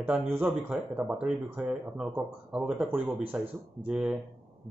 এটা নিউজৰ বিষয়ে এটা বাতৰিৰ বিষয়ে আপোনালোকক অৱগত কৰিব বিচাৰিছোঁ যে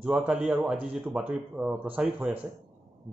যোৱাকালি আৰু আজি যিটো বাতৰি প্ৰচাৰিত হৈ আছে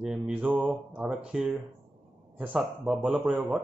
যে মিজো আৰক্ষীৰ হেঁচাত বা বলপ্ৰয়োগত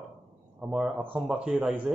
আমাৰ অসমবাসী ৰাইজে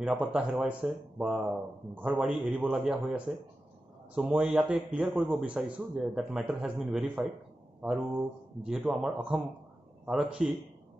নিৰাপত্তা হেৰুৱাইছে বা ঘৰ বাৰী এৰিবলগীয়া হৈ আছে। চ' মই ইয়াতে ক্লিয়াৰ কৰিব বিচাৰিছোঁ যে that matter has been verified আৰু যিহেতু আমাৰ অসম আৰক্ষী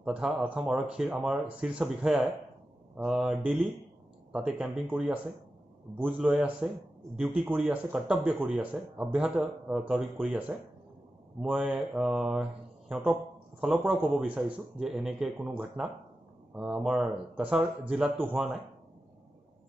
তথা অসম আৰক্ষীৰ আমাৰ শীৰ্ষ বিষয়াই ডেইলি তাতে কেম্পিং কৰি আছে বুজ লৈ আছে ডিউটি কৰি আছে কৰ্তব্য কৰি আছে অব্যাহত আহ, কৰি কৰি আছে মই আহ, সিহঁতক ফালৰ পৰাও ক'ব বিচাৰিছোঁ যে এনেকৈ কোনো ঘটনা আহ, আমাৰ কাছাৰ জিলাততো হোৱা নাই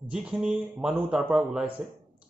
যিখিনি মানুহ তাৰ পৰা ওলাইছে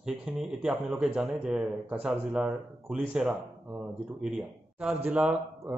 সেইখিনি এতিয়া আপোনালোকে জানে যে কাছাৰ জিলাৰ খুলিচেৰা আহ, যিটো এৰিয়া कचार जिला अ,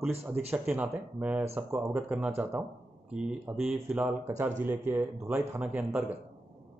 पुलिस अधीक्षक के नाते मैं सबको अवगत करना चाहता हूँ कि अभी फ़िलहाल कचार ज़िले के धुलाई थाना के अंतर्गत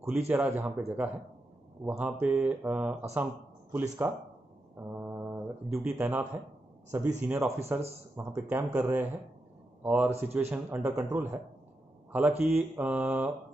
खुली चेरा जहाँ पे जगह है, वहाँ पे असम पुलिस का ड्यूटी तैनात है। सभी सीनियर ऑफिसर्स वहाँ पे कैम्प कर रहे हैं और सिचुएशन अंडर कंट्रोल है। हालाँकि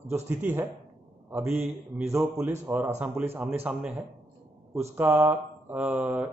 जो स्थिति है, अभी मिज़ो पुलिस और असम पुलिस आमने सामने है। उसका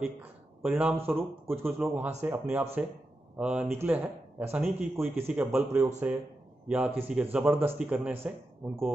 एक परिणाम स्वरूप कुछ कुछ लोग वहाँ से अपने आप से निकले हैं। ऐसा नहीं कि कोई किसी के बल प्रयोग से या किसी के ज़बरदस्ती करने से उनको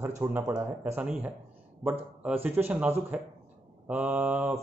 घर छोड़ना पड़ा है। ऐसा नहीं है। बट सिचुएशन नाजुक है।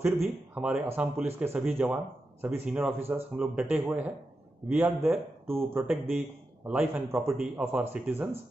फिर भी हमारे असम पुलिस के सभी जवान, सभी सीनियर ऑफिसर्स हम लोग डटे हुए हैं। We are there to protect the life and property of our citizens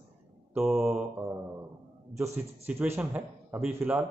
तो जो सिचुएशन है, अभी फ़िलहाल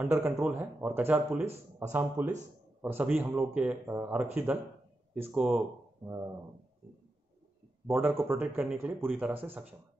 अंडर कंट्रोल है और कचार पुलिस असम पुलिस और सभी हम लोग के आरक्षी दल इसको बॉर्डर को प्रोटेक्ट करने के लिए पूरी तरह से सक्षम है।